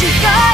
you got